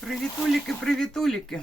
Привітуліки, привітуліки.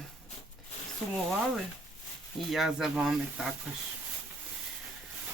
Сумували. І я за вами також.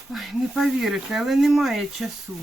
Ой, не повірите, але немає часу.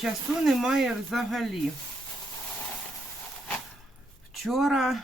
Часу немає взагалі. Вчора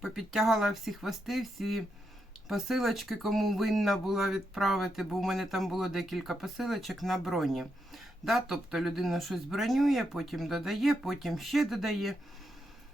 попідтягала всі хвости, всі посилочки, кому винна була відправити, бо у мене там було декілька посилочок на броні. Да, тобто людина щось бронює, потім додає, потім ще додає.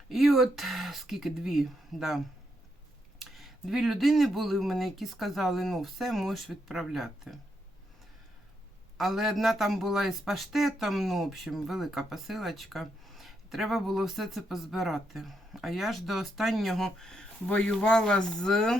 І от скільки дві, да. Дві людини були в мене, які сказали, ну, все можеш відправляти. Але одна там була із паштетом, ну, в общем, велика посилочка. Треба було все це позбирати. А я ж до останнього воювала з,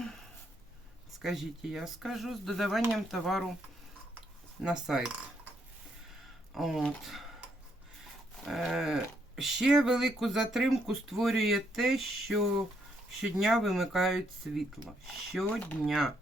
скажіть, я скажу, з додаванням товару на сайт. От. Е, ще велику затримку створює те, що щодня вимикають світло. Щодня.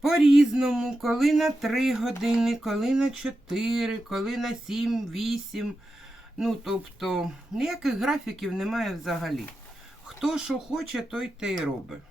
По-різному, коли на 3 години, коли на 4, коли на 7, 8. Ну, тобто, ніяких графіків немає взагалі. Хто що хоче, той те й робить.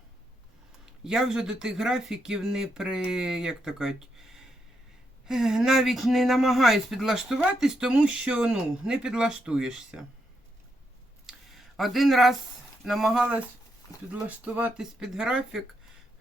Я вже до тих графіків не при, як то кажуть, навіть не намагаюсь підлаштуватись, тому що ну, не підлаштуєшся. Один раз намагалась підлаштуватись під графік,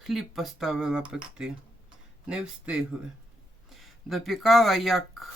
хліб поставила пекти. Не встигли. Допікала, як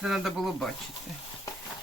це треба було бачити.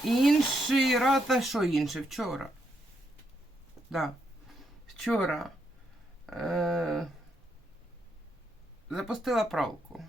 Інший раз, а що інше? Вчора. Да. Вчора. Е- запустила пралку.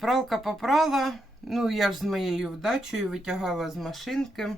Пралка попрала. Ну, я ж з моєю вдачею витягала з машинки.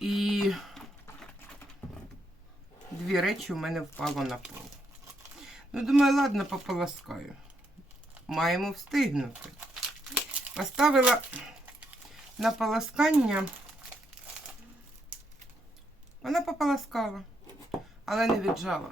І дві речі у мене впало на пол. Ну, думаю, ладно, пополоскаю. Маємо встигнути. Поставила на полоскання. Вона пополоскала, але не віджала.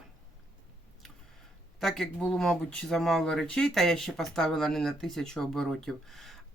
Так як було, мабуть, замало речей, та я ще поставила не на 1000 оборотів,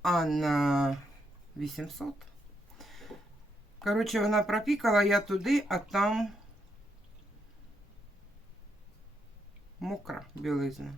а на 800. Коротше, вона пропікала, я туди, а там мокра білизна.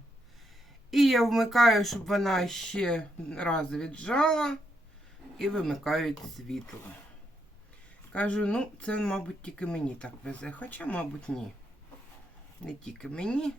І я вмикаю, щоб вона ще раз віджала і вимикають світло. Кажу, ну, це, мабуть, тільки мені так везе. Хоча, мабуть, ні. Не тільки мені.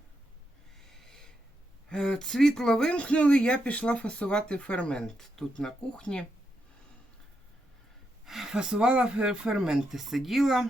Е, Світло вимкнули, я пішла фасувати фермент тут на кухні. Фасувала ферменти, сиділа,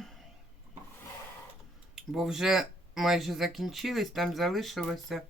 бо вже майже закінчились, там залишилося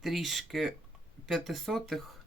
трішки п'ятисотих,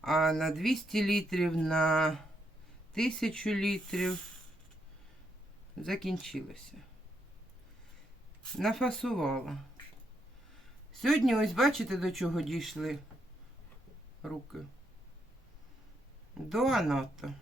а на 200 літрів, на 1000 літрів закінчилося. Нафасувала. Сьогодні ось бачите, до чого дійшли руки. До аната.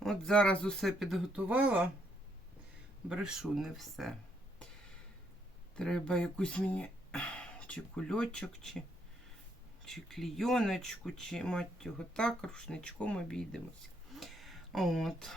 От зараз усе підготувала. Брешу не все. Треба якусь мені чи кульочок, чи, чи клійоночку, чи мать його так, рушничком обійдемося. От.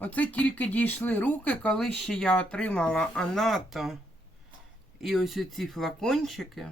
Оце тільки дійшли руки, коли ще я отримала анато і ось оці флакончики,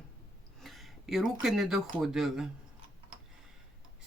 і руки не доходили.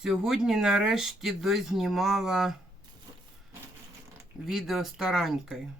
Сьогодні нарешті дознімала відео з таранькою.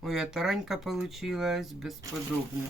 Ой, а таранька получилась безподобна.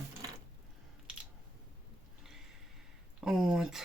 От,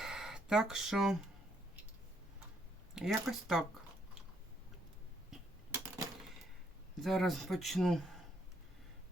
так що, якось так. Зараз почну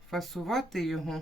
фасувати його.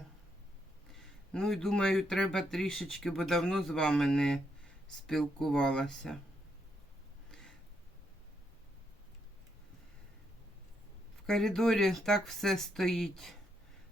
Ну і думаю, треба трішечки, бо давно з вами не спілкувалася. В коридорі так все стоїть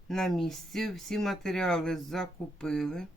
на місці. Всі матеріали закупили.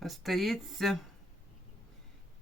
Остається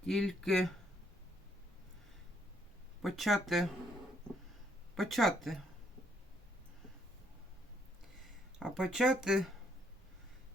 тільки почати почати. А почати,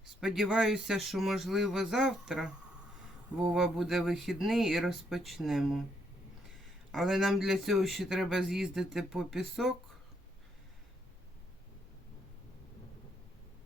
сподіваюся, що можливо завтра, Вова буде вихідний і розпочнемо. Але нам для цього ще треба з'їздити по пісок.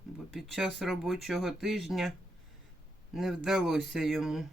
Бо під час робочого тижня не вдалося йому.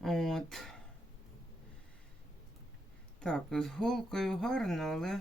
От. Так, з голкою гарно, але.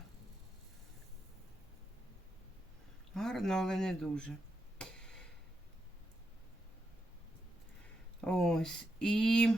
Гарно, але не дуже. Ось. І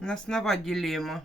у нас нова ділема.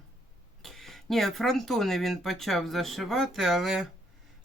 Ні, фронтони він почав зашивати, але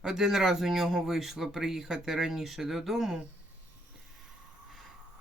один раз у нього вийшло приїхати раніше додому.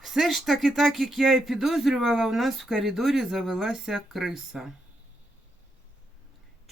Все ж таки, так як я і підозрювала, у нас в коридорі завелася криса.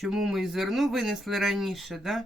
Чому ми і зерно винесли раніше, да?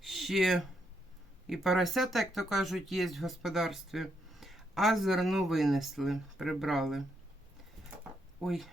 Ще і поросята, як то кажуть, є в господарстві. А зерно винесли, прибрали. Ой.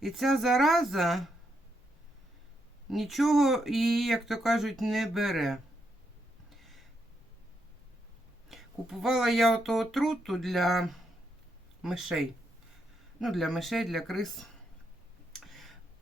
І ця зараза нічого її, як то кажуть, не бере. Купувала я ото отруту для мишей. Ну, для мишей, для крис.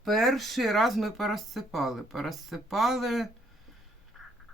Перший раз ми порозсипали. Порозсипали.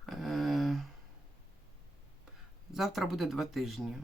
Е... Завтра буде два тижні.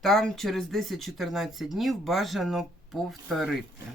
Там через 10-14 днів бажано повторити.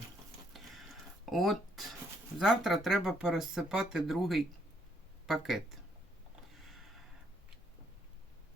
От завтра треба порозсипати другий пакет.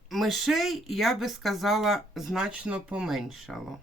Мишей, я би сказала, значно поменшало.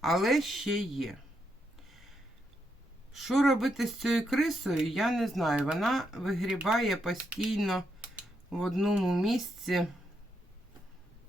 Але ще є. Що робити з цією крисою, я не знаю. Вона вигрібає постійно в одному місці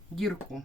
дірку.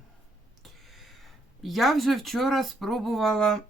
Я вже вчора спробувала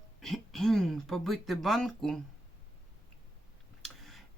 побити банку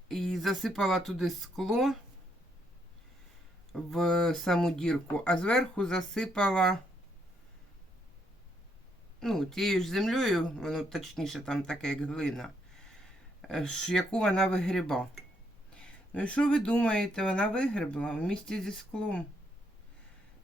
і засипала туди скло в саму дірку, а зверху засипала ну, тією ж землею, воно точніше там таке, як глина, яку вона вигріба. Ну і що ви думаєте, вона вигребла в місті зі склом?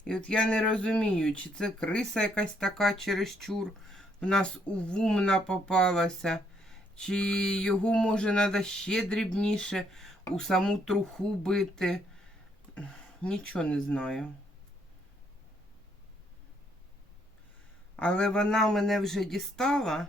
І от я не розумію, чи це криса якась така чересчур в нас увумна попалася, чи його, може, треба ще дрібніше у саму труху бити. Нічого не знаю. Але вона мене вже дістала.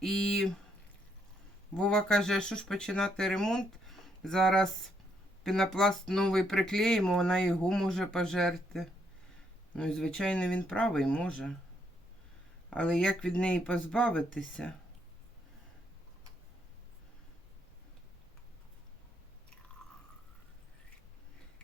І Вова каже, що ж починати ремонт? Зараз пінопласт новий приклеїмо, вона його може пожерти. Ну і, звичайно, він правий може. Але як від неї позбавитися?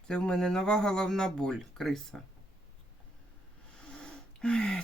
Це в мене нова головна боль, криса.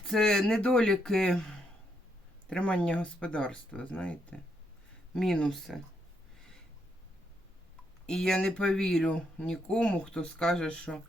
Це недоліки тримання господарства, знаєте, мінуси. І я не повірю нікому, хто скаже, що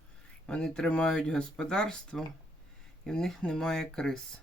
вони тримають господарство і в них немає крис.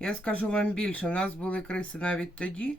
Я скажу вам більше, у нас були криси навіть тоді,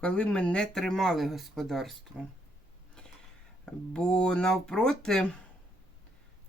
коли ми не тримали господарство. Бо навпроти,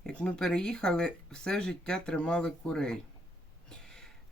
як ми переїхали, все життя тримали курей.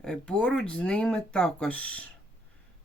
Е, Поруч з ними також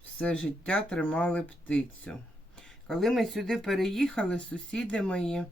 все життя тримали птицю. Коли ми сюди переїхали, сусіди мої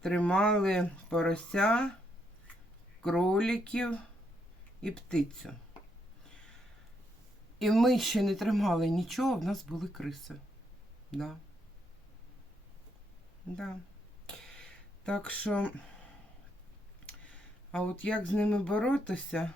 тримали порося, кроліків і птицю. І ми ще не тримали нічого, в нас були криси. Да. Да. Так що, а от як з ними боротися?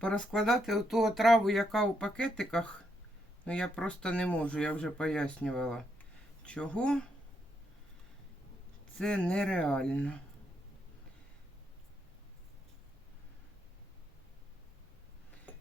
Порозкладати оту траву, яка у пакетиках, ну я просто не можу, я вже пояснювала, чого. Це нереально.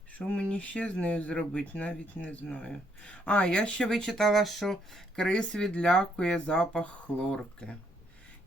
Що мені ще з нею зробити, навіть не знаю. А, я ще вичитала, що крис відлякує запах хлорки.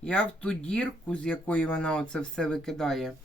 Я в ту дірку, з якої вона оце все викидає,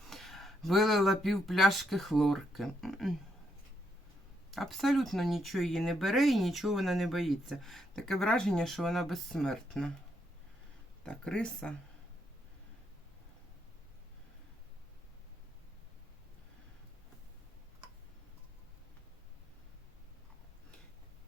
вилила пів пляшки хлорки. Абсолютно нічого її не бере і нічого вона не боїться. Таке враження, що вона безсмертна. Так, риса.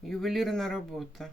Ювелірна робота.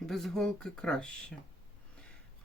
Без голки краще.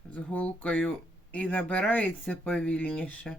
З голкою і набирається повільніше.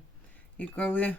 І коли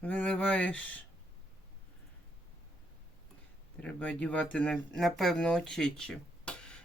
виливаєш, треба одягати на, напевно очечі.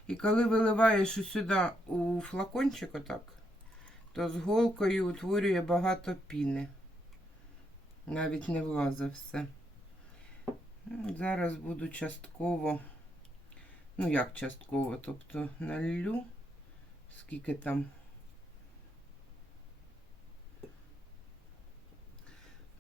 І коли виливаєш сюди у флакончик отак, то з голкою утворює багато піни. Навіть не влазить все. Ну, Зараз буду частково, ну як частково, тобто налью, скільки там.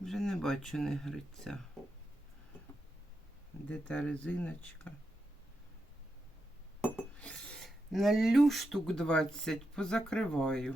Вже не бачу не гриця. Де та резиночка? Налью штук 20, позакриваю.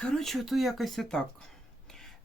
Коротше, ото якось і так.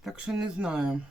Так що не знаю.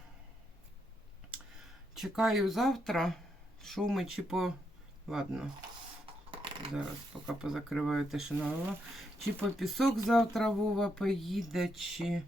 Чекаю завтра, що ми чи по. Ладно. Зараз поки позакриваю те, що налила. Чи по пісок завтра Вова поїде, чи.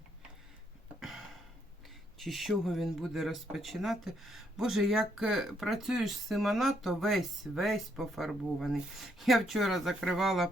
Чи з чого він буде розпочинати. Боже, як е, працюєш з Симона, то весь, весь пофарбований. Я вчора закривала,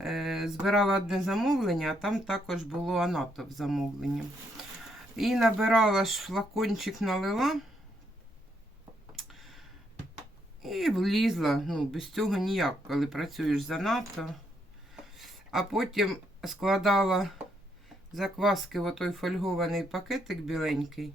е, збирала одне замовлення, а там також було анато в замовленні. І набирала ж флакончик налила. І влізла. Ну, без цього ніяк, коли працюєш занадто. А потім складала закваски в той фольгований пакетик біленький.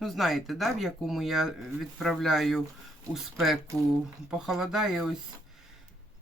Ну, знаєте, да, в якому я відправляю у спеку. Похолодає ось,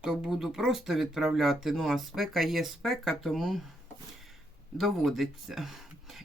то буду просто відправляти. Ну, а спека є спека, тому доводиться.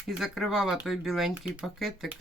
І закривала той біленький пакетик.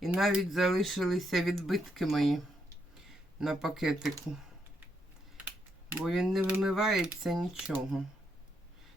І навіть залишилися відбитки мої на пакетику. Бо він не вимивається нічого.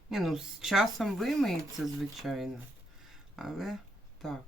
Ні, ну з часом вимиється, звичайно. Але так.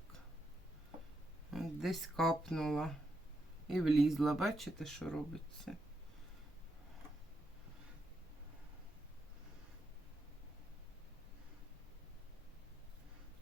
Десь капнула і влізла. Бачите, що робиться?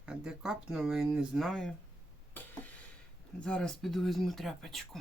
А де капнула, я не знаю. Зараз піду візьму тряпочку.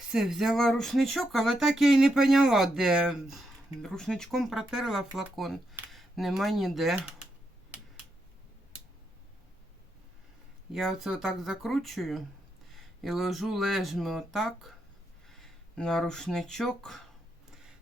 Все, взяла рушничок, але так я і не поняла, де. Рушничком протерла флакон. Нема ніде. Я оце отак закручую і ложу лежми отак на рушничок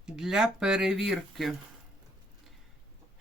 для перевірки.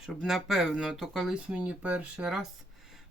Щоб напевно, то колись мені перший раз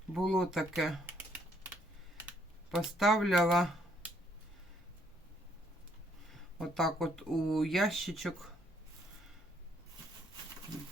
було таке. Поставляла отак от у ящичок.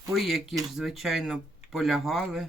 По які ж, звичайно, полягали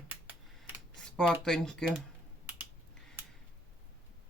спатоньки.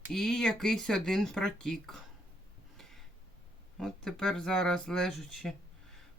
І якийсь один протік. От тепер зараз лежачи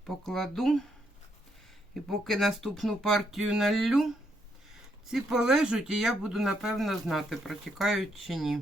покладу. І поки наступну партію наллю, ці полежуть, і я буду, напевно, знати, протікають чи ні.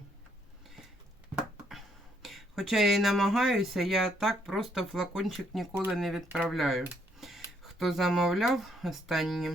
Хоча я і намагаюся, я так просто флакончик ніколи не відправляю. Хто замовляв останні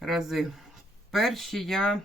рази, перші я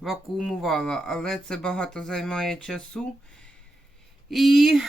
вакуумувала, але це багато займає часу. І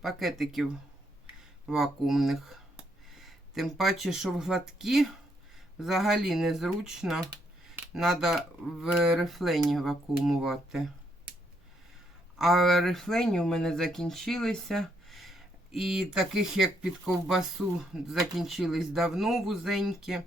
пакетиків вакуумних. Тим паче, що в гладкі взагалі незручно. Треба в рифлені вакуумувати. А рифлені у мене закінчилися. І таких, як під ковбасу, закінчились давно вузенькі.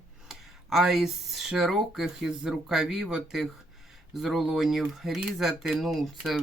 А із широких, із рукавів, отих з рулонів різати, ну, це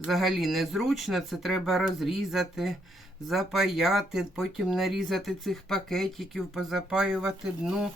взагалі незручно. Це треба розрізати, запаяти, потім нарізати цих пакетиків, позапаювати дно.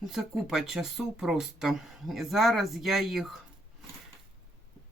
Ну, Це купа часу просто. Зараз я їх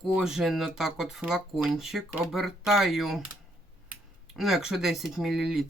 кожен отак от флакончик обертаю. Ну, якщо 10 мл.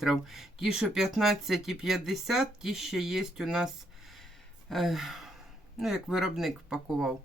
Ті, що 15 і 50, ті ще є у нас е, Ну, як виробник пакував.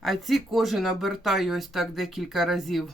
А ці кожен обертаю ось так декілька разів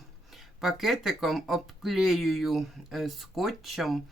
пакетиком, обклеюю е, скотчем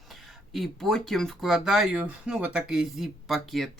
і потім вкладаю ну, в такий зіп-пакет.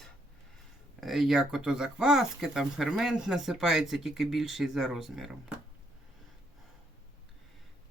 Е, Як ото закваски, там фермент насипається, тільки більший за розміром.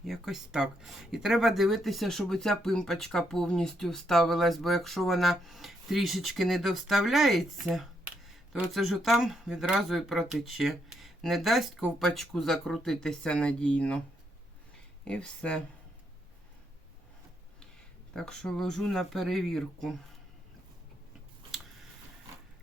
Якось так. І треба дивитися, щоб ця пимпочка повністю вставилась, бо якщо вона трішечки не довставляється, то це ж там відразу і протече. Не дасть ковпачку закрутитися надійно. І все. Так що ложу на перевірку.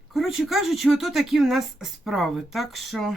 Коротше кажучи, ото такі в нас справи. Так що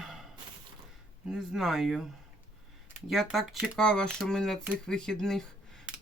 не знаю. Я так чекала, що ми на цих вихідних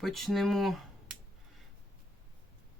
почнемо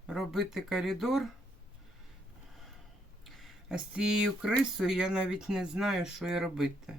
робити коридор. А з цією крисою я навіть не знаю, що і робити.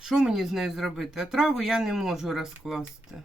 Що мені з нею зробити? А траву я не можу розкласти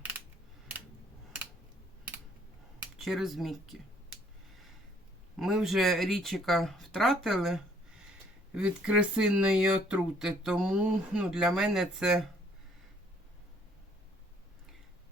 через Міккі. Ми вже річика втратили від крисинної отрути, тому ну, для мене це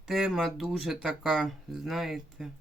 тема дуже така, знаєте.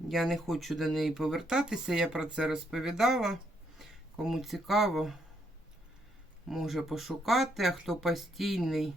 Я не хочу до неї повертатися, я про це розповідала. Кому цікаво, може пошукати, а хто постійний,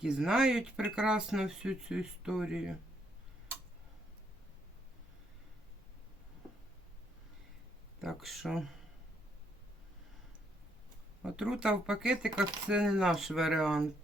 ті знають прекрасно всю цю історію. Так що отрута в пакетиках це не наш варіант.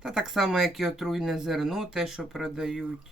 Та так само, як і отруйне зерно, те, що продають.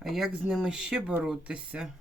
А як з ними ще боротися?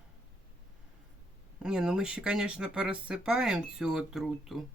Ні, ну ми ще, звісно, порозсипаємо цю отруту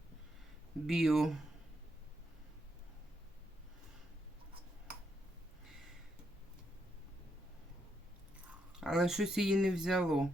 біо. Але щось її не взяло.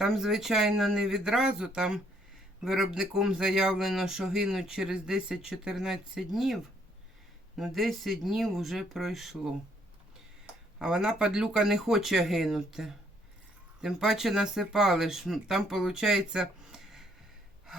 Там, звичайно, не відразу, там виробником заявлено, що гинуть через 10-14 днів. Ну, 10 днів вже пройшло. А вона, падлюка, не хоче гинути. Тим паче насипали. Там, виходить,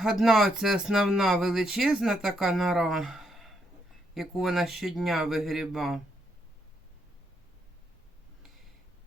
одна оця основна величезна така нора, яку вона щодня вигріба.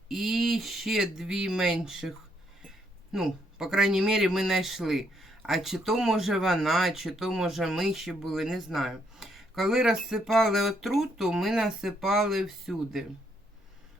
І ще дві менших. Ну, по крайній мірі, ми знайшли. А чи то може вона, чи то може ми ще були, не знаю. Коли розсипали отруту, ми насипали всюди.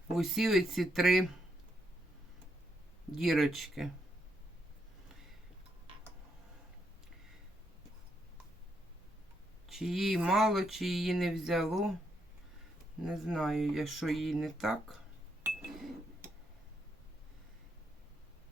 Усі оці три дірочки. Чи її мало, чи її не взяло. Не знаю я, що їй не так.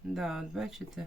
Да, от бачите,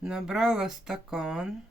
набрала стакан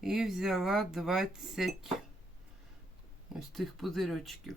і взяла 20 ось тих пузирьочків.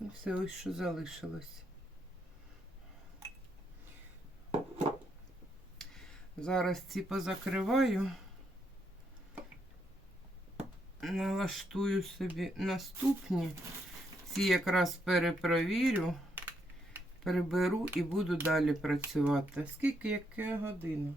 І все ось що залишилось. Зараз ці позакриваю. Налаштую собі наступні. Ці якраз перепровірю, переберу і буду далі працювати. Скільки, яка година?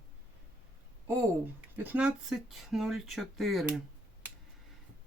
Оу, 15.04.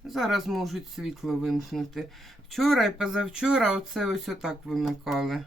Зараз можуть світло вимкнути. Вчора і позавчора оце ось отак вимикали.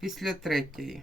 Після третьої.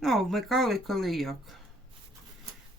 Ну, а вмикали коли як.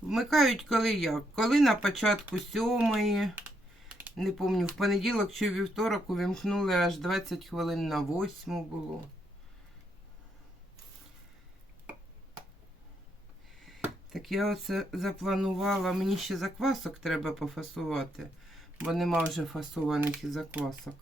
Вмикають коли як. Коли на початку сьомої. Не пам'ятаю, в понеділок чи вівторок увімкнули аж 20 хвилин на восьму було. Так я оце запланувала. Мені ще заквасок треба пофасувати, бо нема вже фасованих і заквасок.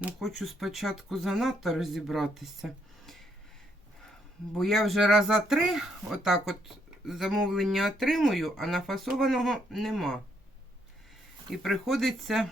Ну, хочу спочатку занадто розібратися. Бо я вже раза три, отак от замовлення отримую, а нафасованого нема. І приходиться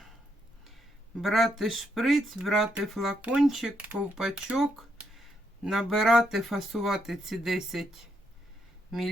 брати шприц, брати флакончик, ковпачок, набирати, фасувати ці 10 мл.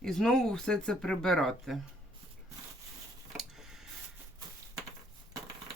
і знову все це прибирати.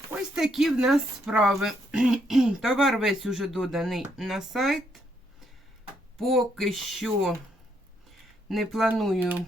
Ось такі в нас справи. Товар весь уже доданий на сайт. Поки що не планую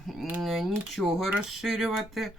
нічого розширювати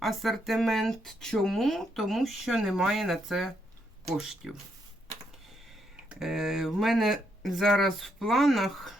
асортимент. Чому? Тому що немає на це коштів. Е, в мене зараз в планах,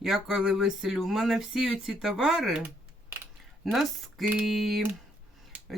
я коли виселю, в мене всі оці товари, носки,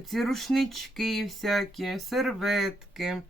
ці рушнички всякі, серветки,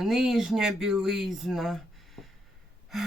нижня білизна,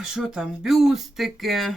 що там, бюстики.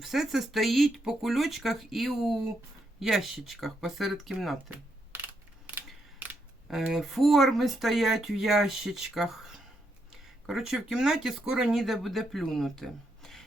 Все це стоїть по кульочках і у ящичках посеред кімнати. Е, Форми стоять у ящичках. Коротше, в кімнаті скоро ніде буде плюнути.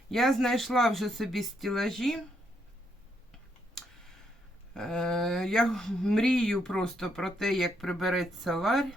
Я знайшла вже собі стілажі. Е, Я мрію просто про те, як прибереться ларь.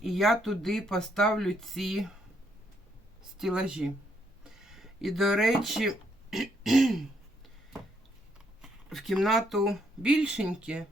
І я туди поставлю ці стілажі. І, до речі, в кімнату більшенькі.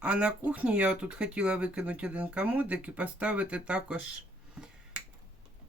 А на кухні я тут хотіла викинути один комодик і поставити також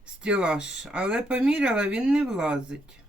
стелаж. Але поміряла, він не влазить.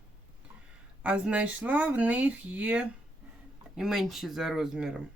А знайшла в них є і менші за розміром.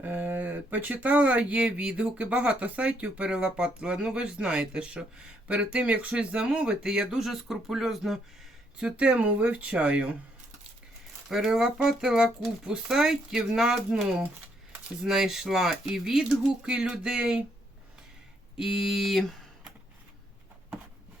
Е, почитала, є відгуки, багато сайтів перелопатила. Ну, ви ж знаєте, що перед тим, як щось замовити, я дуже скрупульозно цю тему вивчаю. Перелопатила купу сайтів на одному знайшла і відгуки людей, і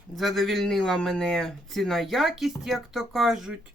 задовільнила мене ціна якість, як то кажуть.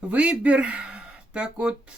Вибір. Так от,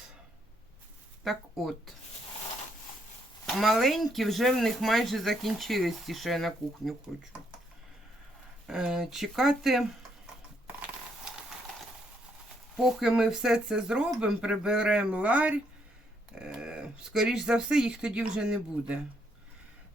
так от. Маленькі вже в них майже закінчились ті, що я на кухню хочу. Е, чекати. Поки ми все це зробимо, приберемо ларь, е, скоріш за все, їх тоді вже не буде.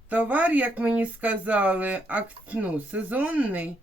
Товар, як мені сказали, ну, сезонний,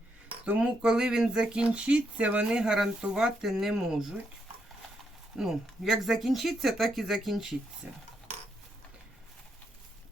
тому коли він закінчиться, вони гарантувати не можуть. Ну, як закінчиться, так і закінчиться.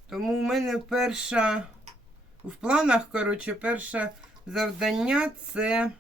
Тому в мене перша, в планах, коротше, перше завдання це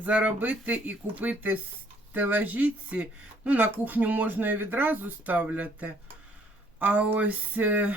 заробити і купити стелажіці. Ну, на кухню можна і відразу ставляти. А ось е,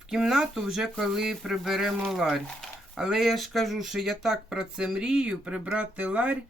в кімнату вже коли приберемо ларь. Але я ж кажу, що я так про це мрію, прибрати ларь.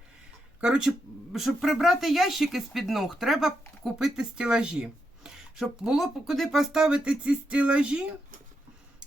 Коротше, щоб прибрати ящики з-під ног, треба купити стелажі. Щоб було куди поставити ці стелажі,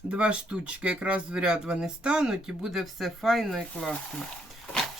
два штучки, якраз в ряд вони стануть, і буде все файно і класно.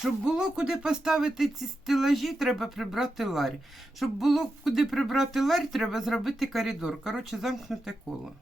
Щоб було куди поставити ці стелажі, треба прибрати ларь. Щоб було куди прибрати ларь, треба зробити коридор. Коротше, замкнуте коло.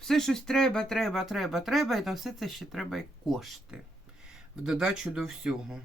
Все щось треба, треба, треба, треба, і на все це ще треба і кошти. В додачу до всього.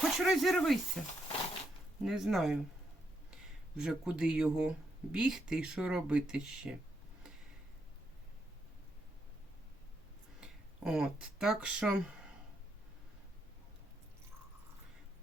Хоч розірвися. Не знаю вже куди його бігти і що робити ще. От, так що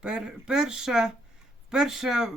пер, перша, перша,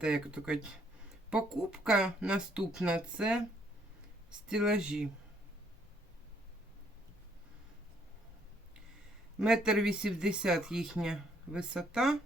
те, як то кажуть, покупка наступна це стелажі. Метр вісімдесят їхня висота.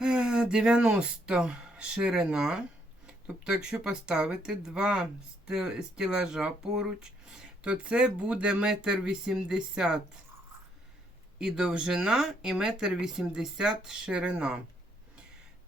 Е, 90 ширина. Тобто, якщо поставити два стелажа поруч, то це буде метр вісімдесят і довжина, і метр вісімдесят ширина.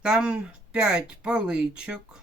Там 5 паличок.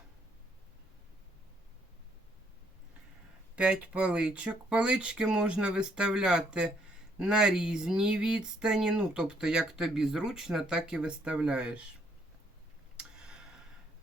5 паличок. Палички можна виставляти на різній відстані. Ну, тобто, як тобі зручно, так і виставляєш.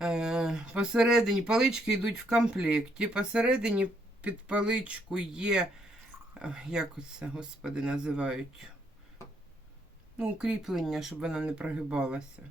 Е, посередині палички йдуть в комплекті. Посередині під паличку є, е, як це, господи, називають? Ну, укріплення, щоб вона не прогибалася.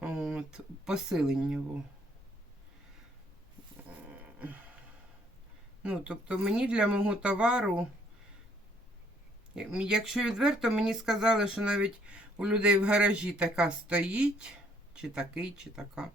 От, посилення. Во. Ну, тобто мені для мого товару Якщо відверто, мені сказали, що навіть у людей в гаражі така стоїть, чи такий, чи така.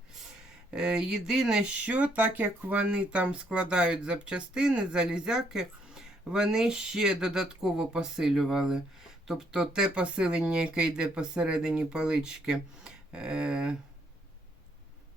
Е, Єдине, що так як вони там складають запчастини, залізяки, вони ще додатково посилювали. Тобто те посилення, яке йде посередині полички, е,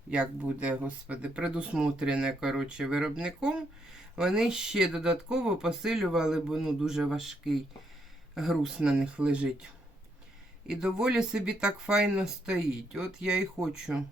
як буде, господи, предусмотрене, коротше, виробником, вони ще додатково посилювали, бо ну, дуже важкий груз на них лежить. І доволі собі так файно стоїть. От я і хочу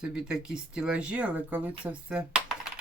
собі такі стілажі, але коли це все.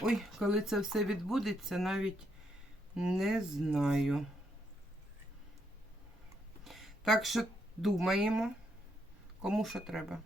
Ой, коли це все відбудеться, навіть не знаю. Так що думаємо, кому що треба.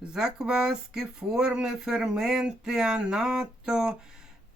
Закваски, форми, ферменти, анато,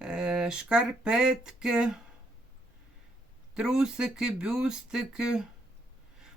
е, шкарпетки, трусики, бюстики.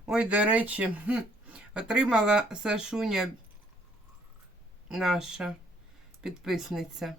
Ой, до речі, отримала Сашуня наша підписниця.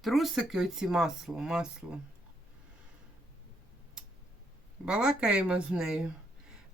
Трусики оці масло, масло. Балакаємо з нею.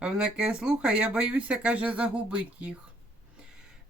Вона каже, слухай, я боюся, каже, загубити їх.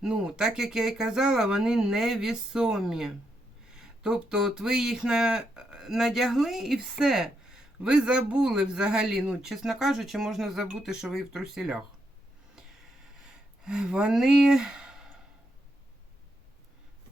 Ну, так як я й казала, вони невісомі. Тобто, от ви їх на... надягли і все. Ви забули взагалі, ну, чесно кажучи, можна забути, що ви в труселях. Вони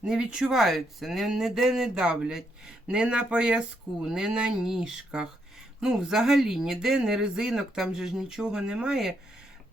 не відчуваються, ніде не давлять, не на пояску, не на ніжках. Ну, взагалі, ніде не резинок, там же ж нічого немає,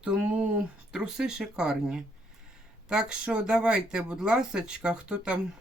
тому труси шикарні. Так що давайте, будь ласочка, хто там,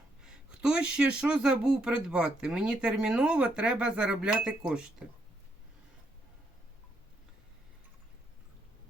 хто ще що забув придбати? Мені терміново треба заробляти кошти.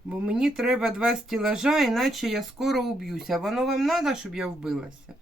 Бо мені треба два стілажа, іначе я скоро уб'юся. Воно вам треба, щоб я вбилася?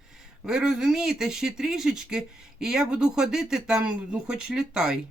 Ви розумієте, ще трішечки, і я буду ходити там, ну, хоч літай.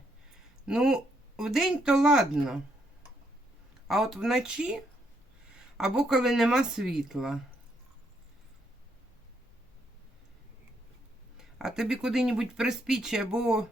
Ну, вдень то ладно. А от вночі, або коли нема світла. А тобі куди-небудь приспіче або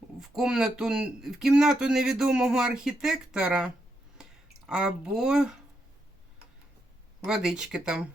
в комнату, в кімнату невідомого архітектора, або водички там,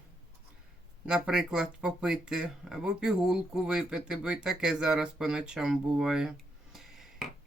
наприклад, попити, або пігулку випити, бо і таке зараз по ночам буває.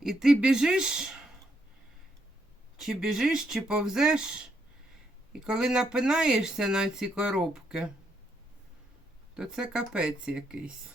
І ти біжиш, чи біжиш, чи повзеш, і коли напинаєшся на ці коробки, то це капець якийсь.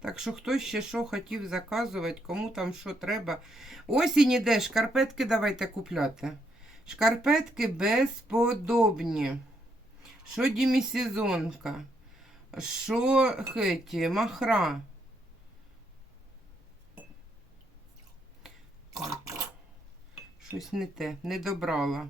Так що хто ще що хотів заказувати, кому там що треба. Осінь іде, шкарпетки давайте купляти. Шкарпетки безподобні. Що демісезонка, що хеті, махра. Щось не те, не добрала.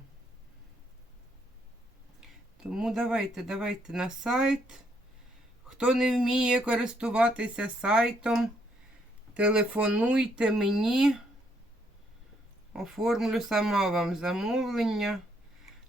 Тому давайте, давайте на сайт. Хто не вміє користуватися сайтом, телефонуйте мені. Оформлю сама вам замовлення,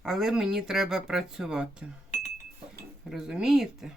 але мені треба працювати. Розумієте?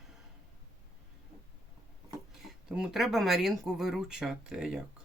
Тому треба Марінку виручати. Як?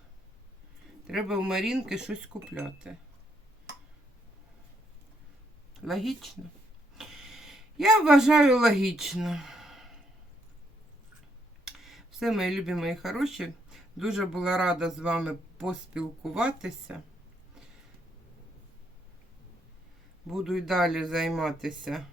Треба в Марінки щось купляти. Логічно? Я вважаю логічно. Все, мої любі, мої хороші. Дуже була рада з вами поспілкуватися. Буду й далі займатися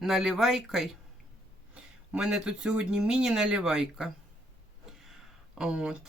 наливайкою. У мене тут сьогодні міні-наливайка. От.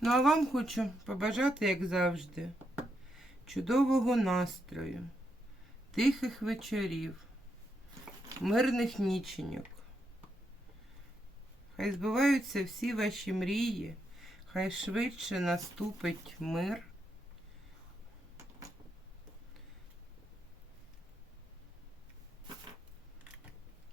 Ну, а вам хочу побажати, як завжди, чудового настрою, тихих вечорів, мирних ніченьок. Хай збуваються всі ваші мрії, хай швидше наступить мир.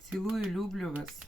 Цілую, люблю вас.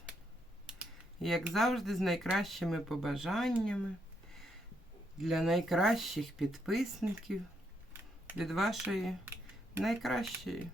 Як завжди, з найкращими побажаннями для найкращих підписників від вашої найкращої